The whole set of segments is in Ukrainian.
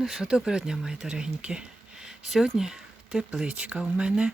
Ну що, доброго дня, мої дорогенькі. Сьогодні тепличка у мене.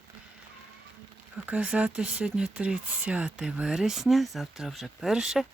Показати сьогодні 30 вересня, завтра вже перше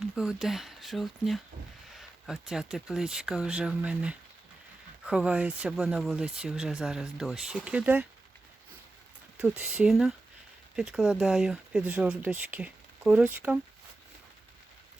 буде жовтня. А ця тепличка вже в мене ховається, бо на вулиці вже зараз дощик іде. Тут сіно підкладаю під жордочки курочкам.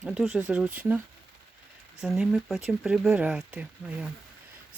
Дуже зручно за ними потім прибирати. Моя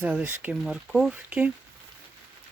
залишки морковки.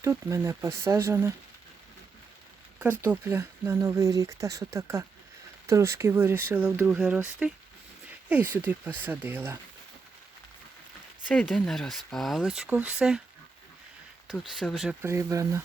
Тут в мене посаджена картопля на Новий рік, та що така трошки вирішила вдруге рости. Я її сюди посадила. Це йде на розпалочку все. Тут все вже прибрано.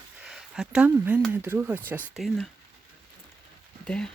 А там в мене друга частина, де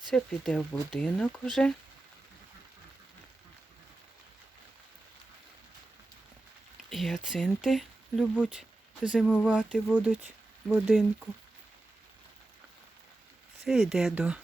це піде в будинок уже. Гіацинти любуть зимувати будуть будинку. Це йде до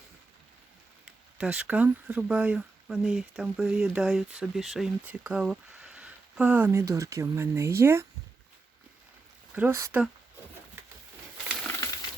пташкам рубаю. Вони їх там виїдають собі, що їм цікаво. Помідорки в мене є. Просто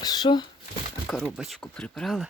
що? Коробочку прибрала.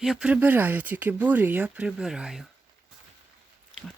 Я прибираю, тільки бурі я прибираю.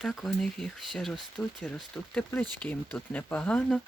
Отак вони їх ще ростуть і ростуть. Теплички їм тут непогано.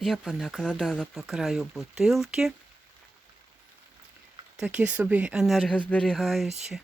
Я понакладала по краю бутилки. Такі собі енергозберігаючі.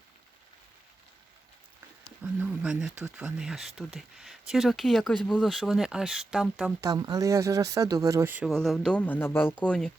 Ну, в мене тут вони аж туди. Ті роки якось було, що вони аж там, там, там. Але я ж розсаду вирощувала вдома на балконі.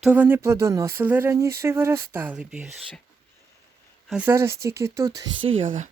То вони плодоносили раніше і виростали більше. А зараз тільки тут сіяла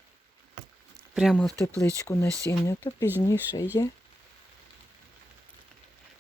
прямо в тепличку насіння, то пізніше є.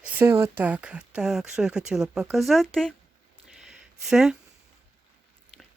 Все отак. Так, що я хотіла показати, це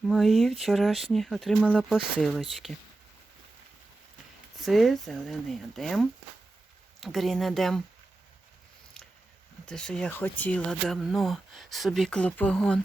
мої вчорашні отримала посилочки. Це зелений адем, грін адем. Те, що я хотіла давно собі клопогон.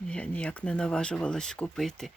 Я ніяк не наважувалась купити.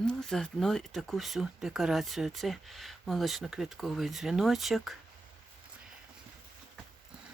Ну, заодно і таку всю декорацію. Це молочно-квітковий дзвіночок.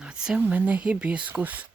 А це в мене гібіскус.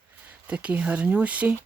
Такий гарнюсій,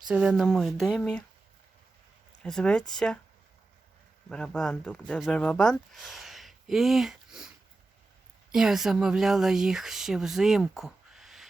в зеленому едемі. Зветься барабандук, де барабан. І я замовляла їх ще взимку.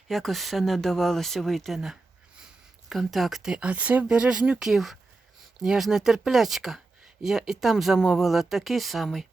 Якось все не давалося вийти на контакти. А це Бережнюків. Я ж не терплячка. Я і там замовила такий самий.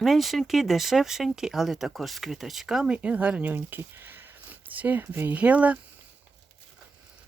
Меншенький, дешевшенький, але також з квіточками і гарнюнький. Це вейгела.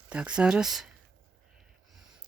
Так, зараз.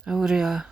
Ауреа.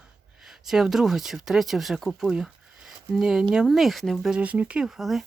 Це я вдруге чи втретє вже купую. Не, не в них, не в бережнюків, але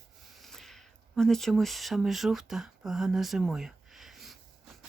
вони чомусь саме жовта, погано зимою.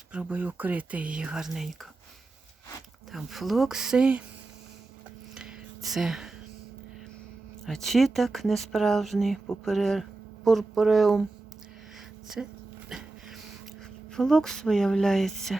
Спробую укрити її гарненько. Там флокси. Це очіток несправжній пупере- пурпуреум. Це флокс виявляється.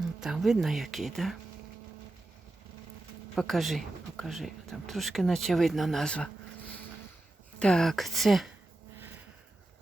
Ну, Там видно який, так? Да? Покажи, покажи. Там трошки наче видно назва. Так, це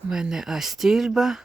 в мене астільба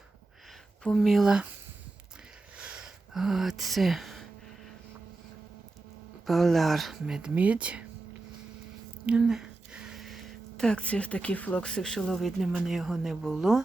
поміла. А це Полар медмідь. Так, це такий флоксик шиловидний, в мене його не було.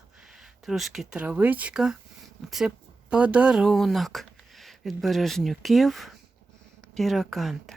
Трошки травичка. Це подарунок від бережнюків піраканта.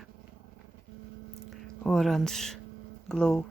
Оранж Глоу.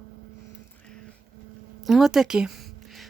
Отакі.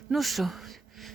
Ну що,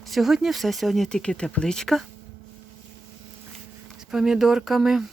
сьогодні все. Сьогодні тільки тепличка з помідорками.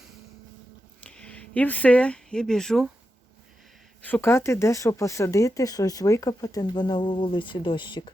І все, і біжу шукати, де що посадити, щось викопати, бо на вулиці дощик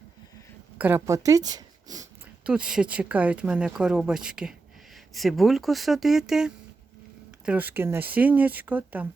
крапотить. Тут ще чекають мене коробочки. Цибульку садити, трошки насіннячко, там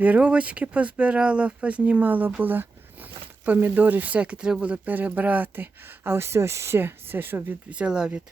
віровочки позбирала, познімала була. Помідори всякі треба було перебрати. А ось ось ще це, що від, взяла від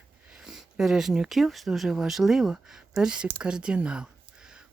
бережнюків, дуже важливо, персик кардинал.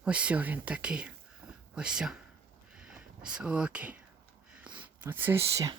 Ось він такий. Ось. Соки. Оце ще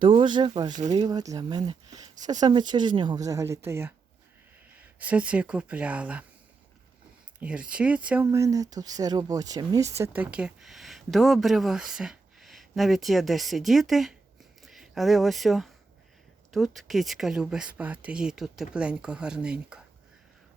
дуже важливо для мене. Це саме через нього взагалі-то я все це купляла. Гірчиця у мене, тут все робоче місце таке, добриво все. Навіть є де сидіти, але ось о, тут кицька любить спати, їй тут тепленько, гарненько.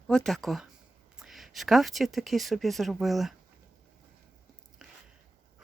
Отако. Шкафчик такий собі зробила.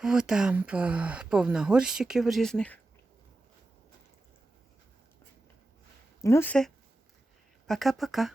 О, там по- повно горщиків різних. Ну все. Пока-пока.